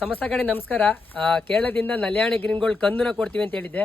ಸಮಸ್ತ ಕಡೆ ನಮಸ್ಕಾರ. ಕೇರಳದಿಂದ ನಲ್ಯಾಣಿ ಗ್ರೀನ್ಗೋಲ್ಡ್ ಕಂದನ ಕೊಡ್ತೀವಿ ಅಂತ ಹೇಳಿದ್ದೆ.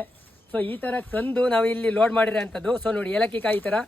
ಸೊ ಈ ಥರ ಕಂದು ನಾವು ಇಲ್ಲಿ ಲೋಡ್ ಮಾಡಿರೋ ಅಂಥದ್ದು. ಸೊ ನೋಡಿ ಏಲಕ್ಕಿ ಕಾಯಿ ಈ ಥರ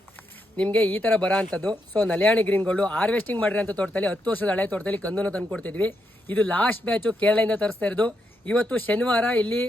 ನಿಮಗೆ ಈ ಥರ ಬರೋ ಅಂಥದ್ದು. ಸೊ ನಲ್ಯಾಣಿ ಗ್ರೀನ್ಗೋಲ್ಡು ಹಾರ್ವೆಸ್ಟಿಂಗ್ ಮಾಡಿರೋಂಥ ತೋಟದಲ್ಲಿ ಹತ್ತು ವರ್ಷದ ಹಳೆ ತೋಟದಲ್ಲಿ ಕಂದನ ತಂದು ಕೊಡ್ತಿದ್ವಿ. ಇದು ಲಾಸ್ಟ್ ಬ್ಯಾಚು ಕೇರಳದಿಂದ ತರಿಸ್ತಾ ಇರೋದು. ಇವತ್ತು ಶನಿವಾರ ಇಲ್ಲಿ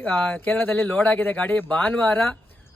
ಕೇರಳದಲ್ಲಿ ಲೋಡ್ ಆಗಿದೆ ಗಾಡಿ. ಭಾನುವಾರ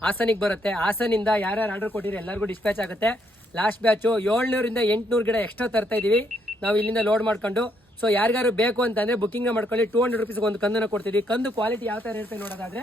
ಹಾಸನಿಗೆ ಬರುತ್ತೆ. ಹಾಸನಿಂದ ಯಾರ್ಯಾರು ಆರ್ಡರ್ ಕೊಟ್ಟಿರಿ ಎಲ್ಲರಿಗೂ ಡಿಸ್ಪ್ಯಾಚ್ ಆಗುತ್ತೆ. ಲಾಸ್ಟ್ ಬ್ಯಾಚು ಏಳ್ನೂರಿಂದ ಎಂಟುನೂರು ಗಿಡ ಎಕ್ಸ್ಟ್ರಾ ತರ್ತಾ ಇದ್ದೀವಿ ನಾವು ಇಲ್ಲಿಂದ ಲೋಡ್ ಮಾಡ್ಕೊಂಡು ಸೊ ಯಾರಿಗಾರು ಬೇಕು ಅಂತಂದ್ರೆ ಬುಕಿಂಗ್ ಮಾಡ್ಕೊಳ್ಳಿ. ಟೂ ಹಂಡ್ರೆಡ್ ರುಪೀಸ್ಗೆ ಒಂದು ಕಂದನ್ನ ಕೊಡ್ತೀವಿ. ಕಂದು ಕ್ವಾಲಿಟಿ ಯಾವ ಥರ ಇರುತ್ತೆ ನೋಡೋದಾದ್ರೆ.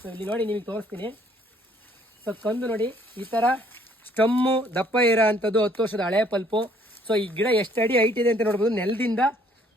ಸೊ ಇಲ್ಲಿ ನೋಡಿ ನಿಮಗೆ ತೋರಿಸ್ತೀನಿ. ಸೊ ಕಂದು ನೋಡಿ, ಈ ಥರ ಸ್ಟಮ್ಮು, ದಪ್ಪ ಇರೋ ಅಂಥದ್ದು ಹತ್ತು ವರ್ಷದ ಹಳೆ ಪಲ್ಪು. ಸೊ ಈ ಗಿಡ ಎಷ್ಟು ಅಡಿ ಹೈಟ್ ಇದೆ ಅಂತ ನೋಡ್ಬೋದು. ನೆಲದಿಂದ.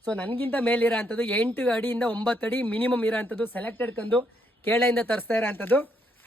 ಸೊ ನನಗಿಂತ ಮೇಲಿರೋ ಅಂಥದ್ದು ಎಂಟು ಅಡಿಯಿಂದ ಒಂಬತ್ತು ಅಡಿ ಮಿನಿಮಮ್ ಇರೋ ಅಂಥದ್ದು ಸೆಲೆಕ್ಟೆಡ್ ಕಂದು. ಕೇಳೆಯಿಂದ ತರಿಸ್ತಾ ಇರೋ ಅಂಥದ್ದು.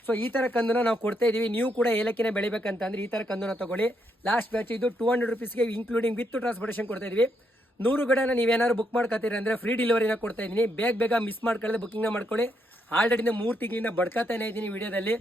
ಸೊ ಈ ಥರ ಕಂದನ ನಾವು ಕೊಡ್ತಾ ಇದ್ದೀವಿ ನೀವು ಕೂಡ ಏಲಕ್ಕಿನ ಬೆಳಿಬೇಕಂತಂದ್ರೆ ಈ ಥರ ಕಂದನ ತೊಗೊಳ್ಳಿ. ಲಾಸ್ಟ್ ಬ್ಯಾಚ್ ಇದು ಟೂ ಹಂಡ್ರೆಡ್ ರುಪೀಸ್ಗೆ ಇನ್ಕ್ಲೂಡಿಂಗ್ ವಿತ್ ಟ್ರಾನ್ಸ್ಪೋರ್ಟೇಷನ್ ಕೊಡ್ತಾ ಇದೀವಿ. ನೂರು ಗಿಡನ ನೀವೇನಾದ್ರು ಬುಕ್ ಮಾಡ್ಕೊತೀರಿ ಅಂದರೆ ಫ್ರೀ ಡೆಲಿವರಿನ ಕೊಡ್ತಾ ಇದ್ದೀನಿ. ಬೇಗ ಬೇಗ ಮಿಸ್ ಮಾಡ್ಕೊಳ್ಳದೆ ಬುಕ್ಕಿಂಗ್ನ ಮಾಡ್ಕೊಳ್ಳಿ. ಆಲ್ರೆಡಿ ಮೂರು ತಿಂಗಳಿಂದ ಬಡ್ಕೊತಾನೆ ಇದ್ದೀನಿ ವಿಡಿಯೋದಲ್ಲಿ.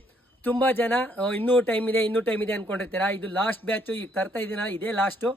ತುಂಬ ಜನ ಇನ್ನೂ ಟೈಮ್ ಇದೆ, ಇನ್ನೂ ಟೈಮ್ ಇದೆ ಅಂದ್ಕೊಂಡಿರ್ತೀರಾ ಇದು ಲಾಸ್ಟ್ ಬ್ಯಾಚು ಈಗ ತರ್ತಾ ಇದ್ದೀನ ಇದೇ ಲಾಸ್ಟು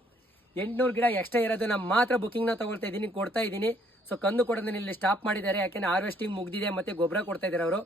ಎಂಟುನೂರು ಗಿಡ ಎಕ್ಸ್ಟ್ರಾ ಇರೋದನ್ನ ಮಾತ್ರ ಬುಕ್ಕಿಂಗ್ನ ತೊಗೊಳ್ತಾ ಇದ್ದೀನಿ, ಕೊಡ್ತಾ ಇದ್ದೀನಿ. ಸೊ ಕಂದು ಕೊಡೋದನ್ನ ಇಲ್ಲಿ ಸ್ಟಾಪ್ ಮಾಡಿದ್ದಾರೆ. ಯಾಕೆಂದ್ರೆ ಹಾರ್ವೆಸ್ಟಿಂಗ್ ಮುಗಿದಿದೆ ಮತ್ತು ಗೊಬ್ಬರ ಕೊಡ್ತಾ ಇದ್ದಾರೆ ಅವರು.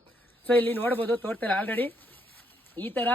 ಸೊ ಇಲ್ಲಿ ನೋಡ್ಬೋದು ತೋರ್ತಾರೆ ಆಲ್ರೆಡಿ ಈ ಥರ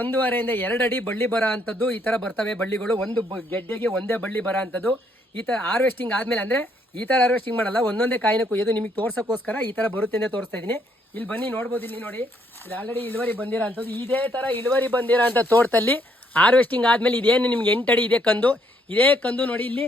ಒಂದೂವರೆಯಿಂದ ಎರಡು ಅಡಿ ಬಳ್ಳಿ ಬರೋ ಅಂಥದ್ದು ಈ ಥರ ಬರ್ತವೆ ಬಳ್ಳಿಗಳು. ಒಂದು ಗೆಡ್ಡೆಗೆ ಒಂದೇ ಬಳ್ಳಿ ಬರೋ ಅಂಥದ್ದು. ಈ ಥರ ಹಾರ್ವೆಸ್ಟಿಂಗ್ ಆದಮೇಲೆ ಅಂದರೆ ಈ ಥರ ಹಾರ್ವೆಸ್ಟಿಂಗ್ ಮಾಡಲ್ಲ, ಒಂದೊಂದೇ ಕಾಯಿನ ಕುಯ್ಯೋದು ನಿಮಗೆ ತೋರ್ಸೋಕ್ಕೋಸ್ಕರ ಈ ಥರ ಬರುತ್ತೆ ಅಂತ ತೋರಿಸ್ತಾ ಇದ್ದೀನಿ ಇಲ್ಲಿ ಬನ್ನಿ, ನೋಡ್ಬೋದು ಇಲ್ಲಿ ನೋಡಿ. ಇಲ್ಲಿ ಆಲ್ರೆಡಿ ಇಳುವರಿ ಬಂದಿರೋ ಅಂಥದ್ದು. ಇದೇ ಥರ ಇಳುವರಿ ಬಂದಿರೋ ಅಂಥ ತೋಟದಲ್ಲಿ ಹಾರ್ವೆಸ್ಟಿಂಗ್ ಆದಮೇಲೆ ಇದೇನು ನಿಮ್ಗೆ ಎಂಟಡಿ ಇದೆ ಕಂದು. ಇದೇ ಕಂದು ನೋಡಿ ಇಲ್ಲಿ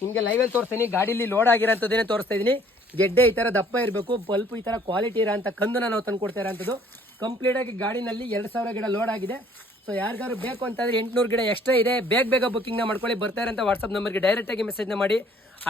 ನಿಮಗೆ ಲೈವಲ್ಲಿ ತೋರಿಸ್ತೀನಿ. ಗಾಡೀಲಿ ಲೋಡ್ ಆಗಿರೋಂಥದ್ದೇನೆ ತೋರಿಸ್ತಾ ಇದ್ದೀನಿ ಗೆಡ್ಡೆ ಈ ಥರ ದಪ್ಪ ಇರಬೇಕು ಬಲ್ಪ್ ಈ ಥರ ಕ್ವಾಲಿಟಿ ಇರೋಂಥ ಕಂದು ನಾವು ತಂದು ಕೊಡ್ತಾ ಇರೋಂಥದ್ದು ಕಂಪ್ಲೀಟಾಗಿ ಗಾಡಿನಲ್ಲಿ ಎರಡು ಸಾವಿರ ಗಿಡ ಲೋಡ್ ಆಗಿದೆ. ಸೊ ಯಾರಿಗಾರು ಬೇಕು ಅಂತಂದರೆ ಎಂಟುನೂರು ಗಿಡ ಎಕ್ಸ್ಟ್ರಾ ಇದೆ. ಬೇಗ ಬೇಗ ಬುಕ್ಕಿಂಗ್ನ ಮಾಡ್ಕೊಳ್ಳಿ. ಬರ್ತಾ ಇರೋಂಥ ವಾಟ್ಸಪ್ ನಂಬರ್ಗೆ ಡೈರೆಕ್ಟಾಗಿ ಮೆಸೇಜ್ನ ಮಾಡಿ.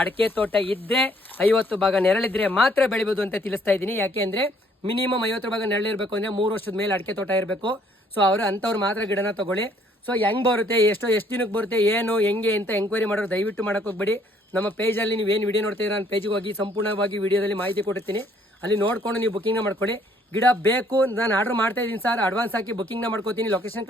ಅಡಿಕೆ ತೋಟ ಇದ್ದರೆ ಐವತ್ತು ಭಾಗ ನೆರಳಿದ್ರೆ ಮಾತ್ರ ಬೆಳಿಬೋದು ಅಂತ ತಿಳಿಸ್ತಾ ಇದ್ದೀನಿ. ಯಾಕೆ ಅಂದರೆ ಮಿನಿಮಮ್ ಐವತ್ತು ಭಾಗ ನೆರಳಿರಬೇಕು ಅಂದರೆ ಮೂರು ವರ್ಷದ ಮೇಲೆ ಅಡಿಕೆ ತೋಟ ಇರಬೇಕು. ಸೊ ಅವರು ಅಂಥವ್ರು ಮಾತ್ರ ಗಿಡನ ತಗೊಳ್ಳಿ. ಸೊ ಹೆಂಗ್ ಬರುತ್ತೆ, ಎಷ್ಟೋ, ಎಷ್ಟು ದಿನಕ್ಕೆ ಬರುತ್ತೆ, ಏನು, ಹೆಂಗೆ ಅಂತ ಎಂಕ್ವೈರಿ ಮಾಡೋರು ದಯವಿಟ್ಟು ಮಾಡೋಕ್ಕೆ ಹೋಗ್ಬೇಡಿ. ನಮ್ಮ ಪೇಜಲ್ಲಿ ನೀವು ಏನು ವಿಡಿಯೋ ನೋಡ್ತೀರಾ ನನ್ನ ಪೇಜಿಗೆ ಹೋಗಿ ಸಂಪೂರ್ಣವಾಗಿ ವಿಡಿಯೋದಲ್ಲಿ ಮಾಹಿತಿ ಕೊಟ್ಟಿರ್ತೀನಿ. ಅಲ್ಲಿ ನೋಡ್ಕೊಂಡು ನೀವು ಬುಕಿಂಗ್ನ ಮಾಡ್ಕೊಳ್ಳಿ. ಗಿಡ ಬೇಕು, ನಾನು ಆರ್ಡರ್ ಮಾಡ್ತಾ ಇದ್ದೀನಿ ಸರ್ ಅಡ್ವಾನ್ಸ್ ಹಾಕಿ ಬುಕಿಂಗ್ನ ಮಾಡ್ಕೋತೀನಿ. ಲೊಕೇಶನ್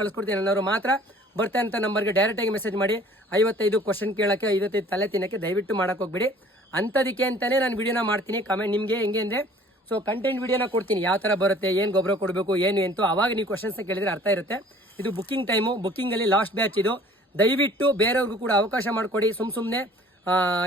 ಕಳಿಸ್ಕೊಡ್ತೀನಿ ಅನ್ನೋರು ಮಾತ್ರ. ಬರ್ತಾ ಅಂತ ನಂಬರ್ಗೆ ಡೈರೆಕ್ಟಾಗಿ ಮೆಸೇಜ್ ಮಾಡಿ. ಐವತ್ತೈದು ಕ್ವಶನ್ ಕೇಳೋಕ್ಕೆ, ಐವತ್ತೈದು ತಲೆ ತಿನ್ನೋಕ್ಕೆ ದಯವಿಟ್ಟು ಹೋಗ್ಬಿಡಿ. ಅಂಥದಕ್ಕೆ ಅಂತಲೇ ನಾನು ವೀಡಿಯೋನ ಮಾಡ್ತೀನಿ. ಕಮೆಂಟ್ ನಿಮಗೆ ಹೆಂಗೆ ಅಂದರೆ ಸೊ ಕಂಟೆಂಟ್ ವೀಡಿಯೋನ ಕೊಡ್ತೀನಿ. ಯಾವ ಥರ ಬರುತ್ತೆ, ಏನು ಗೊಬ್ಬರ ಕೊಡಬೇಕು, ಏನು ಎಂತು ಅವಾಗ ನೀವು ಕ್ವಶನ್ಸ್ನ ಕೇಳಿದರೆ ಅರ್ಥ ಇರುತ್ತೆ. ಇದು ಬುಕ್ಕಿಂಗ್ ಟೈಮು ಬುಕ್ಕಿಂಗಲ್ಲಿ ಲಾಸ್ಟ್ ಬ್ಯಾಚ್ ಇದು. ದಯವಿಟ್ಟು ಬೇರೆಯವ್ರಿಗೂ ಕೂಡ ಅವಕಾಶ ಮಾಡಿಕೊಡಿ. ಸುಮ್ಮ ಸುಮ್ಮನೆ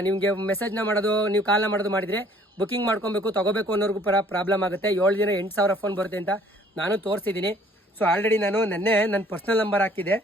ನಿಮಗೆ ಮೆಸೇಜ್ನ ಮಾಡೋದು, ನೀವು ಕಾಲ್ನ ಮಾಡೋದು ಮಾಡಿದರೆ ಬುಕ್ಕಿಂಗ್ ಮಾಡ್ಕೊಬೇಕು, ತಗೋಬೇಕು ಅನ್ನೋರ್ಗೂ ಪರ ಪ್ರಾಬ್ಲಮ್ ಆಗುತ್ತೆ. ಏಳು ದಿನ ಎಂಟು ಸಾವಿರ ಫೋನ್ ಬರುತ್ತೆ ಅಂತ ನಾನು ತೋರಿಸಿದ್ದೀನಿ. ಸೊ ಆಲ್ರೆಡಿ ನಾನು ನೆನ್ನೆ ನನ್ನ ಪರ್ಸ್ನಲ್ ನಂಬರ್ ಹಾಕಿದೆ.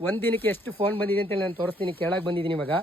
ಒಂದು ದಿನಕ್ಕೆ ಎಷ್ಟು ಫೋನ್ ಬಂದಿದೆ ಅಂತೇಳಿ ನಾನು ತೋರಿಸ್ತೀನಿ ಕೇಳಕ್ಕೆ ಬಂದಿದ್ದೀನಿ ಇವಾಗ.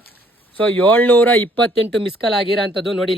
ಸೊ ಏಳ್ನೂರ ಇಪ್ಪತ್ತೆಂಟು ಮಿಸ್ ಕಾಲ್ ಆಗಿರೋ ಅಂಥದ್ದು ನೋಡಿ